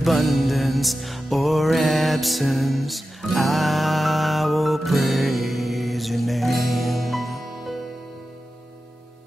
abundance or absence, I will praise your name.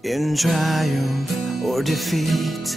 In triumph or defeat,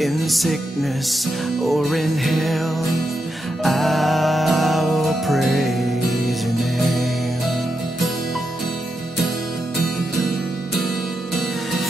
in sickness or in health, I will praise your name.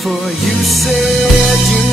For you said you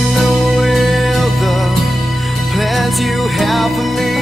plans you have for me,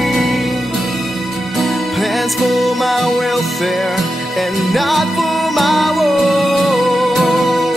plans for my welfare and not for my woe.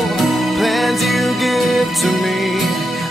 Plans you give to me,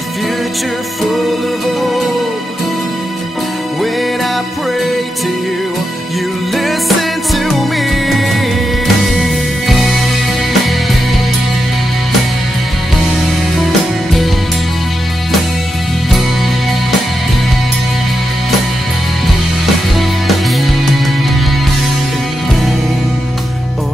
a future full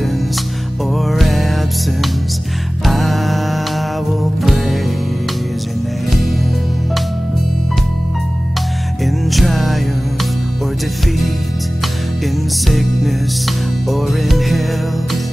abundance or absence, I will praise your name. In triumph or defeat, in sickness or in health.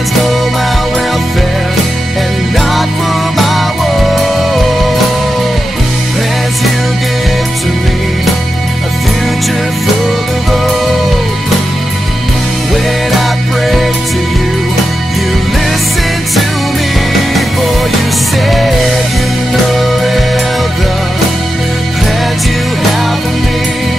lights go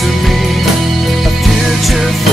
to me. A future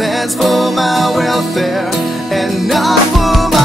plans for my welfare and not for my